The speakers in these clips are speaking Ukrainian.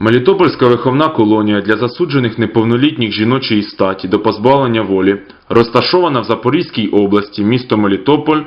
Мелітопольська виховна колонія для засуджених неповнолітніх жіночої статі до позбавлення волі розташована в Запорізькій області, місто Мелітополь,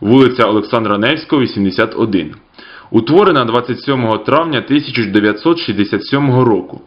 вулиця Олександра Невського, 81. Утворена 27 травня 1967 року.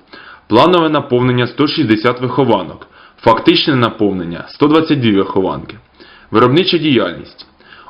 Планове наповнення 160 вихованок. Фактичне наповнення 122 вихованки. Виробнича діяльність.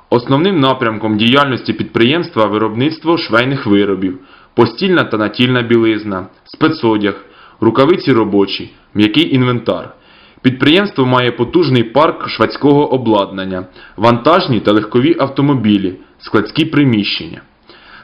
Основним напрямком діяльності підприємства виробництво швейних виробів, постільна та натільна білизна, спецодяг, рукавиці робочі, м'який інвентар. Підприємство має потужний парк швадського обладнання, вантажні та легкові автомобілі, складські приміщення.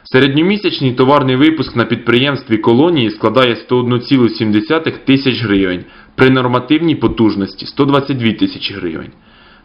Середньомісячний товарний випуск на підприємстві колонії складає 101,7 тисяч гривень, при нормативній потужності 122 тисячі гривень.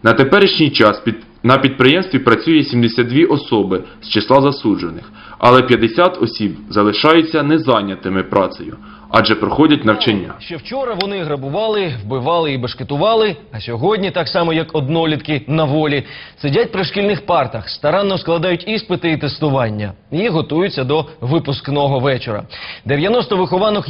На теперішній час під, на підприємстві працює 72 особи з числа засуджених, але 50 осіб залишаються незайнятими працею, адже проходять навчання. Ще вчора вони грабували, вбивали і бешкетували, а сьогодні, так само як однолітки на волі, сидять при шкільних партах, старанно складають іспити і тестування і готуються до випускного вечора. 90 вихованок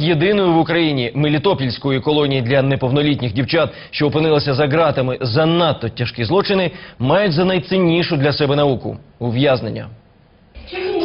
єдиної в Україні Мелітопільської колонії для неповнолітніх дівчат, що опинилися за ґратами за надто тяжкі злочини, мають за найціннішу для себе науку ув'язнення.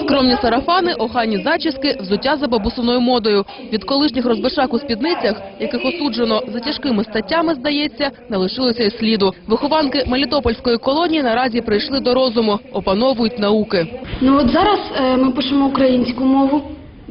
Скромні сарафани, охайні зачіски, взуття за бабусиною модою. Від колишніх розбишак у спідницях, яких осуджено за тяжкими статтями, здається, не лишилося й сліду. Вихованки Мелітопольської колонії наразі прийшли до розуму, опановують науки. Ну от зараз е, ми пишемо українську мову.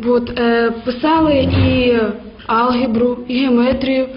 От, е, писали і алгебру, і геометрію.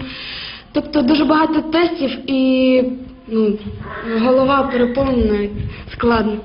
Тобто дуже багато тестів і ну, голова переповнена, складно.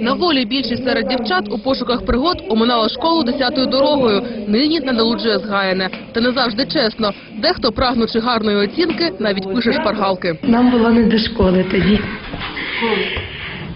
На волі більшість серед дівчат у пошуках пригод оминала школу десятою дорогою. Нині надолуджує згаяне. Та не завжди чесно. Дехто, прагнучи гарної оцінки, навіть пише шпаргалки. Нам було не до школи тоді.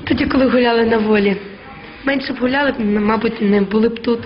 Тоді, коли гуляли на волі. Менше б гуляли, мабуть, не були б тут.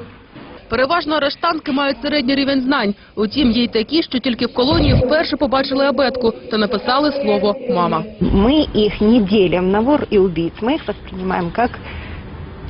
Переважно арештантки мають середній рівень знань. Утім, є й такі, що тільки в колонії вперше побачили абетку та написали слово «мама». Мы их не делим на вор и убийц, мы их воспринимаем как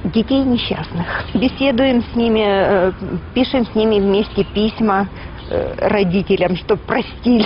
детей несчастных. Беседуем с ними, э, пишем с ними вместе письма э, родителям, чтобы простили.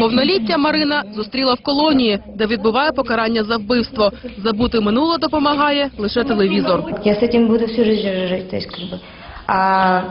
Повноліття Марина зустріла в колонії, де відбуває покарання за вбивство. Забути минуле допомагає лише телевізор. Я с этим буду всю жизнь жить, то есть как бы. А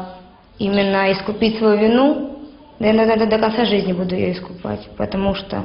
именно искупить свою вину, да я, наверное, до конца жизни буду ее искупать, потому что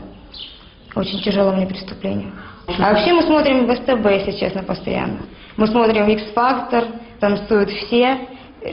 очень тяжело мне преступление. А вообще мы смотрим в СТБ, если честно, постоянно. Мы смотрим X-Factor, танцуют все,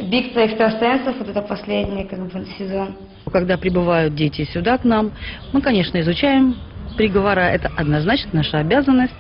Битва экстрасенсов, вот это последний как бы сезон. Когда прибывают дети сюда к нам, мы, конечно, изучаем приговора, это однозначно наша обязанность.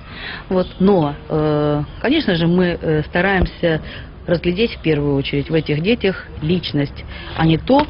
Вот. Но, э, конечно же, мы э, стараемся разглядеть в первую очередь в этих детях личность, а не то,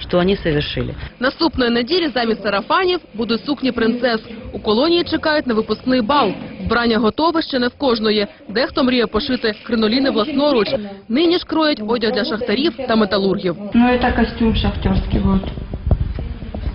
что они совершили. Наступної неділі замість сарафанів будуть сукні принцес. У колонії чекають на випускний бал. Вбрання готове ще не в кожної. Дехто мріє пошити криноліни власноруч. Нині ж кроють одяг для шахтарів та металургів. Ну, это костюм шахтерский вот.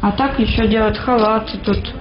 А так еще делают халаты тут,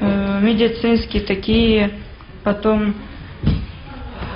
э, медицинские такие, потом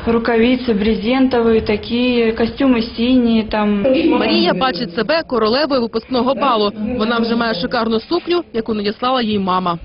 рукавицы брезентовые такие, костюмы синие там. Марія бачить себе королевою випускного балу. Вона вже має шикарну сукню, яку надіслала їй мама.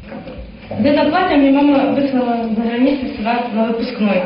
Где-то два дня мне мама выслала за границу сюда на выпускной.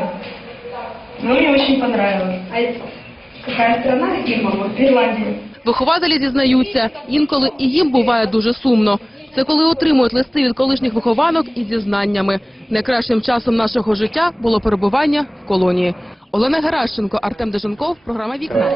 Но мне очень понравилось. А какая страна, какие мама? Ирландия. Вихователі зізнаються, інколи і їм буває дуже сумно. Це коли отримують листи від колишніх вихованок із зізнаннями. Найкращим часом нашого життя було перебування в колонії. Олена Геращенко, Артем Деженков, програма Вікна.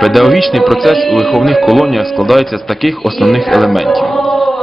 Педагогічний процес у виховних колоніях складається з таких основних елементів: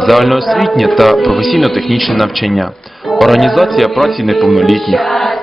загальноосвітнє та професійно-технічне навчання, організація праці неповнолітніх,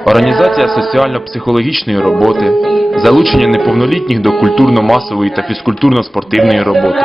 організація соціально-психологічної роботи, залучення неповнолітніх до культурно-масової та фізкультурно-спортивної роботи,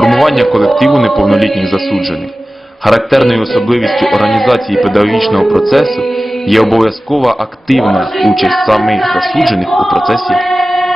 формування колективу неповнолітніх засуджених. Характерною особливістю організації педагогічного процесу є обов'язкова активна участь самих засуджених у процесі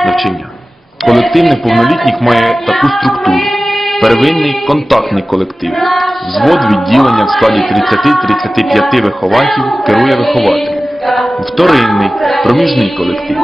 навчання. Колектив неповнолітніх має таку структуру. первинний контактний колектив. Взвод відділення в складі 30-35 вихованців керує вихователем. Вторинний проміжний колектив.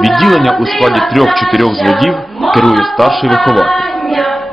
Відділення у складі 3-4 взводів керує старший вихователь.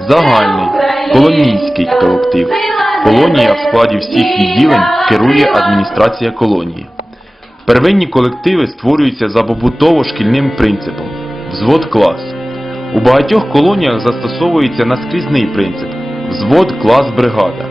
Загальний колонійський колектив. Колонія в складі всіх відділень керує адміністрація колонії. Первинні колективи створюються за побутово-шкільним принципом взвод клас. У багатьох колоніях застосовується наскрізний принцип взвод клас бригада.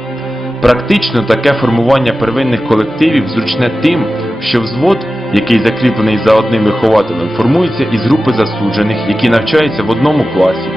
Практично таке формування первинних колективів зручне тим, що взвод, який закріплений за одним вихователем, формується із групи засуджених, які навчаються в одному класі,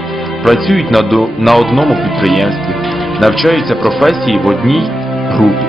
працюють на, до- на одному підприємстві, навчаються професії в одній групі.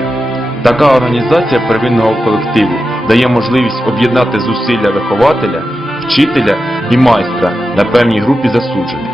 Така організація первинного колективу дає можливість об'єднати зусилля вихователя, вчителя і майстра на певній групі засуджених.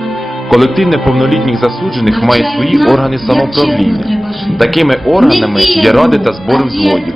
Колектив неповнолітніх засуджених має свої органи самоуправління. Такими органами є ради та збори взводів,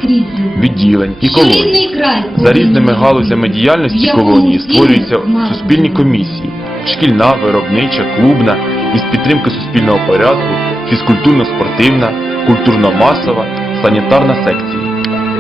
відділень і колоній. За різними галузями діяльності колонії створюються суспільні комісії, шкільна, виробнича, клубна, із підтримки суспільного порядку, фізкультурно-спортивна, культурно-масова, санітарна секції.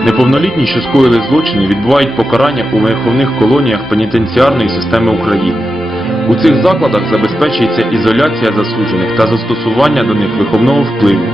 Неповнолітні, що скоїли злочини, відбувають покарання у виховних колоніях пенітенціарної системи України. У цих закладах забезпечується ізоляція засуджених та застосування до них виховного впливу,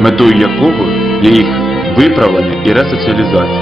метою якого є їх виправлення і ресоціалізація.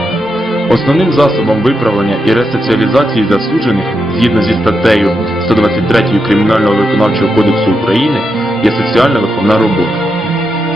Основним засобом виправлення і ресоціалізації засуджених, згідно зі статтею 123 Кримінального виконавчого кодексу України, є соціально-виховна робота.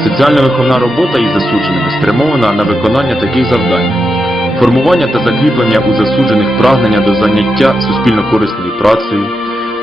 Соціально-виховна робота із засудженими спрямована на виконання таких завдань: формування та закріплення у засуджених прагнення до заняття суспільно-корисною працею,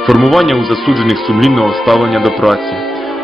формування у засуджених сумлінного ставлення до праці,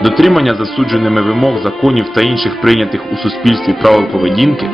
дотримання засудженими вимог законів та інших прийнятих у суспільстві правил поведінки,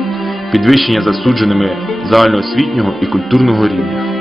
підвищення засудженими загальноосвітнього і культурного рівня.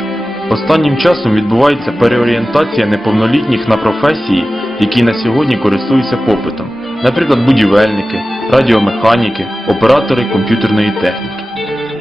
Останнім часом відбувається переорієнтація неповнолітніх на професії, які на сьогодні користуються попитом, наприклад, будівельники, радіомеханіки, оператори комп'ютерної техніки.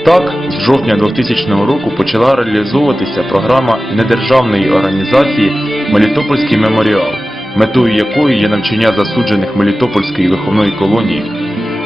Так, з жовтня 2000 року почала реалізовуватися програма недержавної організації Мелітопольський меморіал, метою якої є навчання засуджених Мелітопольської виховної колонії.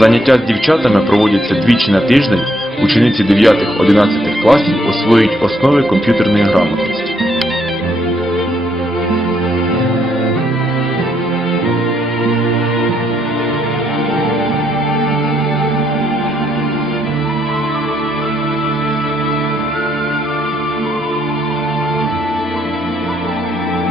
Заняття з дівчатами проводяться двічі на тиждень. Учениці 9-11 класів освоюють основи комп'ютерної грамотності.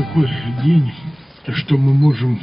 Такой день, что мы можем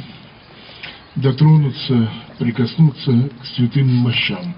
дотронуться, прикоснуться к святым мощам,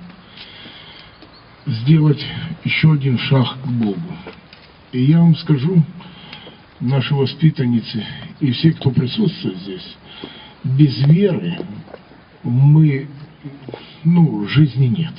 сделать еще один шаг к Богу. И я вам скажу, наши воспитанницы и все, кто присутствует здесь, без веры мы, ну, жизни нет.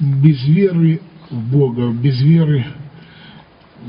Без веры в Бога, без веры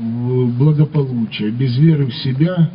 в благополучие, без веры в себя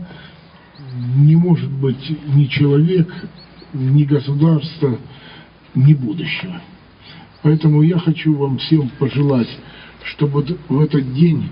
не может быть ни человек, ни государства, ни будущего. Поэтому я хочу вам всем пожелать, чтобы в этот день,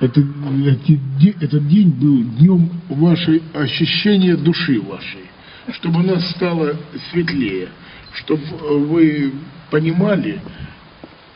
это, эти де- этот день был днем вашей ощущения души вашей, чтобы она стала светлее, чтобы вы понимали,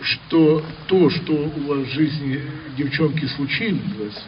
что то, что у вас в жизни, девчонки, случилось,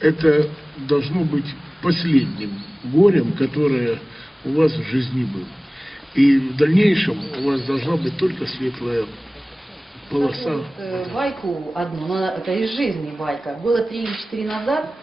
это должно быть последним горем, которое у вас в жизни было. И в дальнейшем у вас должна быть только светлая полоса. Э, Байку одну, но это из жизни байка. Было три или четыре назад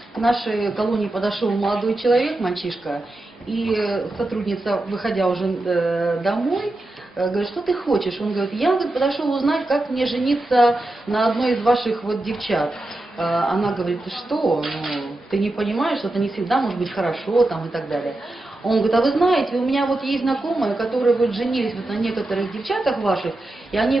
к нашей колонии подошел молодой человек, мальчишка, и э, сотрудница, выходя уже э, домой, э, говорит, что ты хочешь? Он говорит, я говорит, подошел узнать, как мне жениться на одной из ваших вот девчат. Э, Она говорит, ты что? Ну, ты не понимаешь, что это не всегда может быть хорошо там и так далее. Он говорит, а вы знаете, у меня вот есть знакомые, которые вот женились вот на некоторых девчатах ваших, и они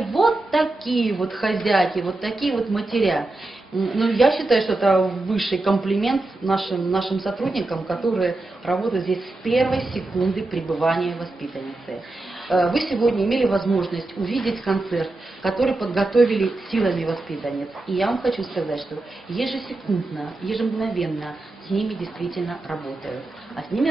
вот такие вот хозяйки, вот такие вот матеря. Ну, я считаю, что это высший комплимент нашим, нашим сотрудникам, которые работают здесь с первой секунды пребывания воспитанницы. Э, Вы сегодня имели возможность увидеть концерт, который подготовили силами воспитанниц. И я вам хочу сказать, что ежесекундно, ежемгновенно с ними действительно работают. А с ними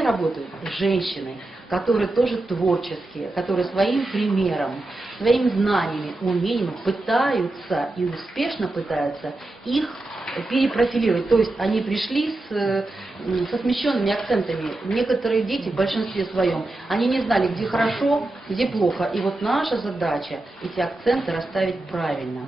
работают женщины, которые тоже творческие, которые своим примером, своими знаниями, умением пытаются и успешно пытаются их перепрофилировать. То есть они пришли с, э, со смещенными акцентами. Некоторые дети в большинстве своем, они не знали, где хорошо, где плохо. И вот наша задача эти акценты расставить правильно.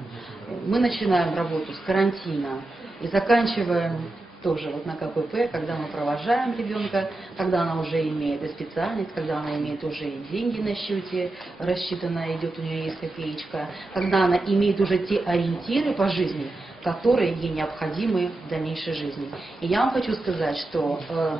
Мы начинаем работу с карантина и заканчиваем тоже вот на КПП, когда мы провожаем ребенка, когда она уже имеет и специальность, когда она имеет уже и деньги на счете, рассчитанная идет, у нее есть копеечка, когда она имеет уже те ориентиры по жизни, которые ей необходимы в дальнейшей жизни. И я вам хочу сказать, что э,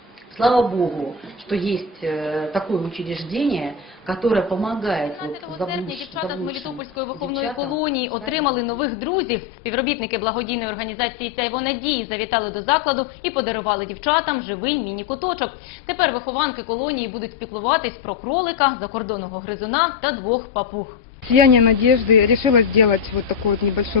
слава Богу, что есть э, такое учреждение, которое помогает вот, Милосердні заблуд- дівчата з заблудшим Мелітопольської виховної дівчатам. колонії отримали нових друзів. Співробітники благодійної організації «Сяйво надії» завітали до закладу і подарували дівчатам живий міні-куточок. Тепер вихованки колонії будуть піклуватись про кролика, закордонного гризуна та двох папуг. Сияние надежды решила сделать вот такой вот небольшой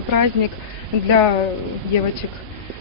праздник для девочек.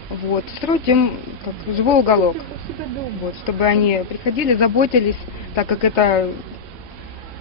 Вот. Строить им как живой уголок. Вот, чтобы они приходили, заботились, так как это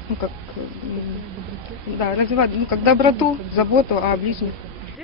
ну, как, м, да, развивать ну, как доброту, заботу о ближних.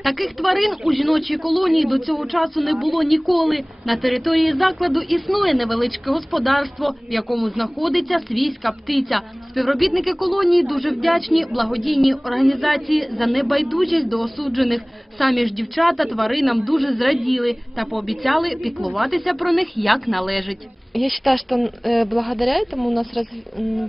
Таких тварин у жіночій колонії до цього часу не було ніколи. На території закладу існує невеличке господарство, в якому знаходиться свійська птиця. Співробітники колонії дуже вдячні благодійній організації за небайдужість до осуджених. Самі ж дівчата тваринам дуже зраділи та пообіцяли піклуватися про них як належить Я считаю, что э, благодаря этому у нас разв- м,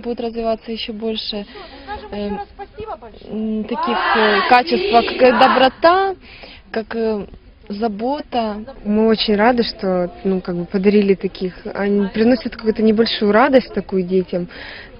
будет развиваться еще больше э, м, таких э, качеств, как э, доброта, как э, забота. Мы очень рады, что ну, как бы подарили таких. Они приносят какую-то небольшую радость такую детям.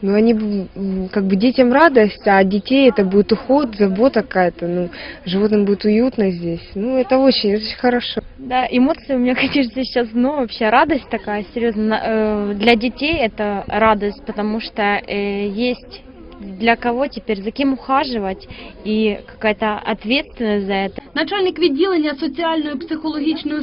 Но они м, как бы детям радость, а детей это будет уход, забота какая-то. Ну, животным будет уютно здесь. Ну, это очень, очень хорошо. Да, эмоции у меня, конечно, сейчас, ну, вообще радость такая, серьезно. На- э, Для детей это радость, потому что э, есть для кого теперь, за кем ухаживать и какая-то ответственность за это. Начальник відділення соціальної психологічної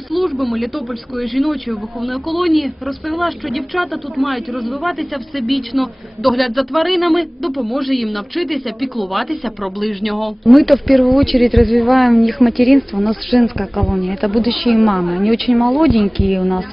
служби Мелітопольської жіночої виховної колонії розповіла, що дівчата тут мають розвиватися всебічно. Догляд за тваринами допоможе їм навчитися піклуватися про ближнього. Мы-то в первую очередь развиваем в них материнство, у нас женская колония, это будущие мамы. Они очень молоденькие у нас,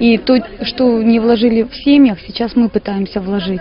и то, что не вложили в семьях, сейчас мы пытаемся вложить.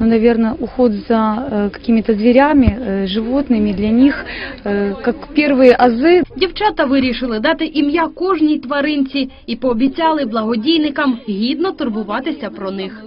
Ну, наверное, уход за э, какими-то зверями, э, животными для них, э, как первые азы. Дівчата вирішили дати ім'я кожній тваринці і пообіцяли благодійникам гідно турбуватися про них.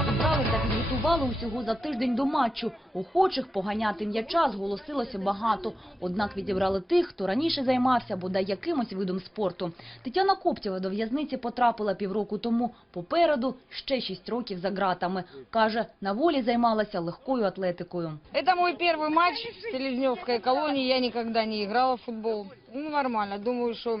колонії зібрали та підготували усього за тиждень до матчу. Охочих поганяти м'яча зголосилося багато. Однак відібрали тих, хто раніше займався бодай якимось видом спорту. Тетяна Коптєва до в'язниці потрапила півроку тому. Попереду ще шість років за ґратами. Каже, на волі займалася легкою атлетикою. Это мой первый матч в Селезневской колонии. Я никогда не играла в футбол. Ну, нормально. Думаю, что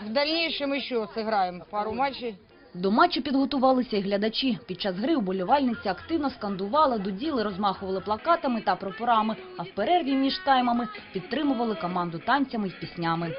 в дальнейшем еще сыграем пару матчей. До матчу підготувалися й глядачі. Під час гри уболівальниці активно скандували, дуділи, розмахували плакатами та прапорами, а в перерві між таймами підтримували команду танцями й піснями.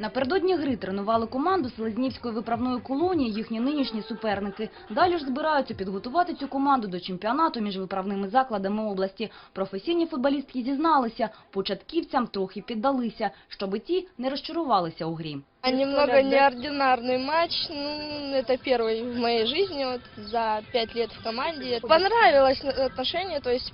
Напередодні гри тренували команду Селезнівської виправної колонії, їхні нинішні суперники. Далі ж збираються підготувати цю команду до чемпіонату між виправними закладами області. Професійні футболістки зізналися, початківцям трохи піддалися, щоби ті не розчарувалися у грі. А Немного неординарный матч. Ну, это первый в моей жизни вот, за пять лет в команде. Понравилось отношение, то есть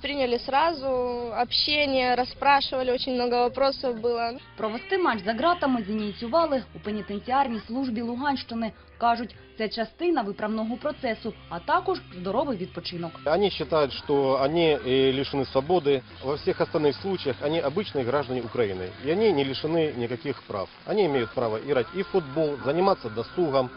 приняли сразу, общение, расспрашивали, очень много вопросов было. Провести матч за ґратами зініціювали у пенітенціарній службі Луганщини. Кажуть, це частина виправного процесу, а також здоровий відпочинок. Они считают, что они э, лишены свободы. Во всех остальных случаях они обычные граждане Украины. И они не лишены никаких прав. Они имеют право играть и в футбол, заниматься досугом.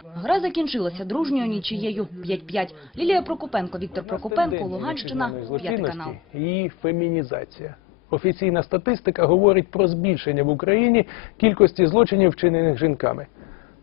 Гра закінчилася дружньою нічиєю 5-5. Лілія Прокопенко, Віктор Прокопенко, Луганщина, п'ятий канал. і фемінізація. Офіційна статистика говорить про збільшення в Україні кількості злочинів, вчинених жінками.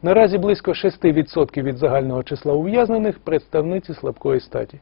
Наразі близько 6% від загального числа ув'язнених представниці слабкої статі.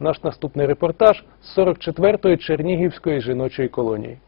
Наш наступний репортаж з 44-ї Чернігівської жіночої колонії.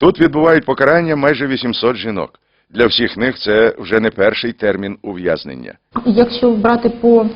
Тут відбувають покарання майже 800 жінок. Для всіх них це вже не перший термін ув'язнення. Якщо брати по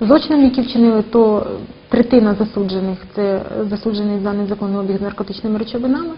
злочинам, які вчинили, то третина засуджених це засуджений за незаконний обіг з наркотичними речовинами.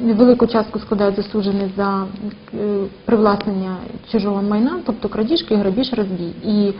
Велику частку складають засуджені за е, привласнення чужого майна, тобто крадіжки, грабіж, розбій. І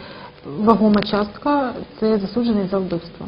вагома частка це засуджений за вбивство.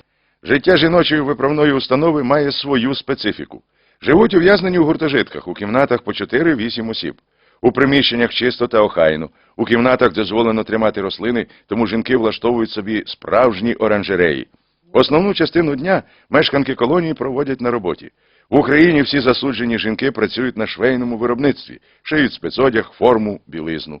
Життя жіночої виправної установи має свою специфіку. Живуть ув'язнені у гуртожитках, у кімнатах по 4-8 осіб. У приміщеннях чисто та охайно, у кімнатах дозволено тримати рослини, тому жінки влаштовують собі справжні оранжереї. Основну частину дня мешканки колонії проводять на роботі. В Україні всі засуджені жінки працюють на швейному виробництві, шиють спецодяг, форму, білизну.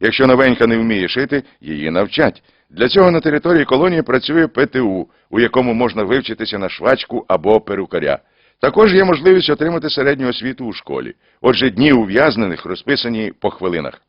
Якщо новенька не вміє шити, її навчать. Для цього на території колонії працює ПТУ, у якому можна вивчитися на швачку або перукаря. Також є можливість отримати середню освіту у школі. Отже, дні ув'язнених розписані по хвилинах.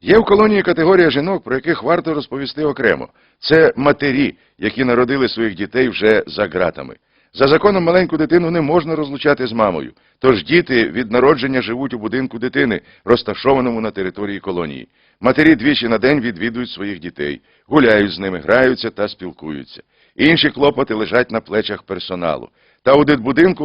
Є в колонії категорія жінок, про яких варто розповісти окремо. Це матері, які народили своїх дітей вже за ґратами. За законом маленьку дитину не можна розлучати з мамою, тож діти від народження живуть у будинку дитини, розташованому на території колонії. Матері двічі на день відвідують своїх дітей, гуляють з ними, граються та спілкуються. Інші клопоти лежать на плечах персоналу. Та у дитбудинку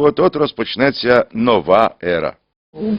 от-от розпочнеться нова ера.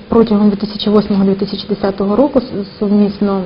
Протягом 2008-2010 року сумісно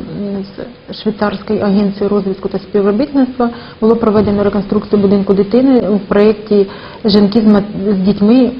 з швейцарською агенцією розвитку та співробітництва було проведено реконструкцію будинку дитини у проєкті «Жінки з дітьми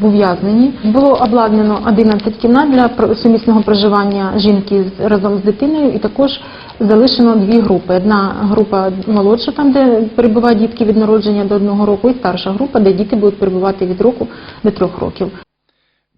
в ув'язненні». Було обладнано 11 кімнат для сумісного проживання жінки разом з дитиною і також залишено дві групи. Одна група молодша, там де перебувають дітки від народження до одного року, і старша група, де діти будуть перебувати від року до трьох років.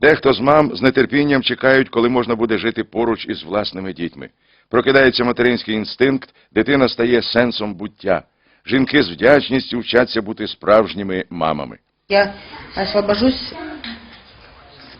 Дехто з мам з нетерпінням чекають, коли можна буде жити поруч із власними дітьми. Прокидається материнський інстинкт, дитина стає сенсом буття. Жінки з вдячністю вчаться бути справжніми мамами. Я освобожусь,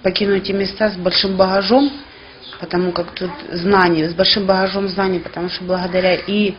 покину эти места с большим багажом, потому как тут знаний, с большим багажом знаний, потому что благодаря и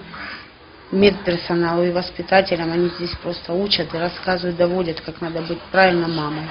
медперсоналу, и воспитателям они здесь просто учат и рассказывают, доводят, как надо быть правильно мамой.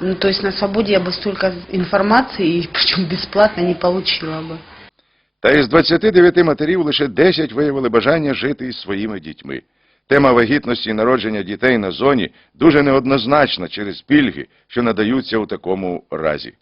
Ну, то есть на свободе я бы столько информации, и причем бесплатно, не получила бы. Та із 29 матерів лише 10 виявили бажання жити із своїми дітьми. Тема вагітності і народження дітей на зоні дуже неоднозначна через пільги, що надаються у такому разі.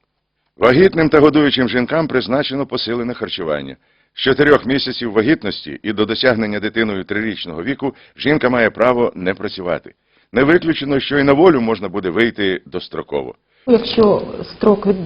Вагітним та годуючим жінкам призначено посилене харчування. З чотирьох місяців вагітності і до досягнення дитиною трирічного віку жінка має право не працювати. Не виключено, що і на волю можна буде вийти достроково. Якщо строк від...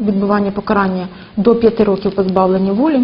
відбування покарання до 5 років позбавлення волі,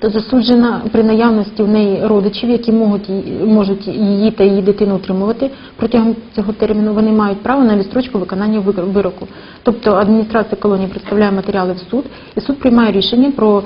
то засуджена при наявності в неї родичів, які можуть, можуть її та її дитину утримувати протягом цього терміну, вони мають право на відстрочку виконання вир- вироку. Тобто адміністрація колонії представляє матеріали в суд, і суд приймає рішення про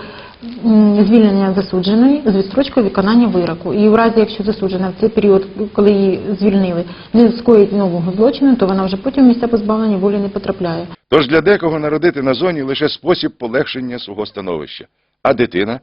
звільнення засудженої з відстрочкою виконання вироку. І в разі, якщо засуджена в цей період, коли її звільнили, не скоїть нового злочину, то вона вже потім в місця позбавлення волі не потрапляє. Тож для декого народити на зоні лише спосіб полегшення свого становища. А дитина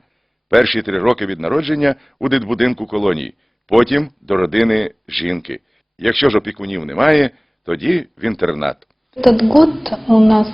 перші три роки від народження у дитбудинку колонії, потім до родини жінки. Якщо ж опікунів немає, тоді в інтернат. Этот год у нас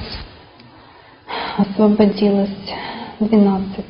освободилось 12.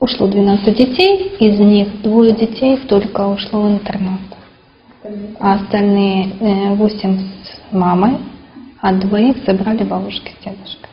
Ушло 12 детей, из них двое детей только ушло в интернат. А остальные э, 8 с мамой, а двоих забрали бабушки с дедушкой.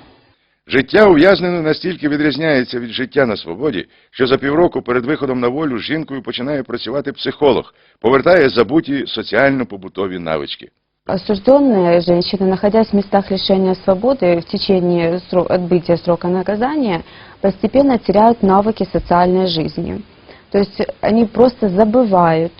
Життя ув'язненої настільки відрізняється від життя на свободі, що за півроку перед виходом на волю з жінкою починає працювати психолог, повертає забуті соціально-побутові навички. Осужденные женщины, находясь в местах лишения свободы в течение отбытия срока наказания, постепенно теряют навыки социальной жизни. То есть они просто забывают,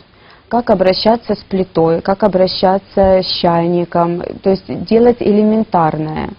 как обращаться с плитой, как обращаться с чайником, то есть делать элементарное.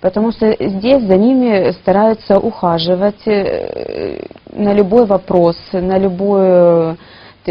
Потому что здесь за ними стараются ухаживать э, на любой вопрос, на любую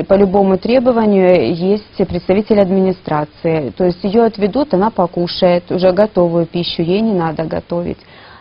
по любому требованию есть представитель администрации. То есть ее отведут, она покушает уже готовую пищу, ей не надо готовить.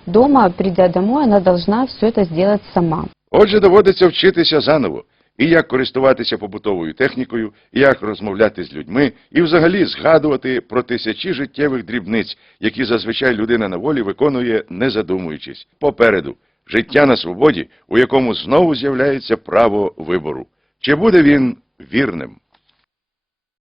Дома, придя домой, она должна все это сделать сама. Отже, доводиться вчитися заново. І як користуватися побутовою технікою, і як розмовляти з людьми, і взагалі згадувати про тисячі життєвих дрібниць, які зазвичай людина на волі виконує, не задумуючись. Попереду життя на свободі, у якому знову з'являється право вибору. Чи буде він вірним?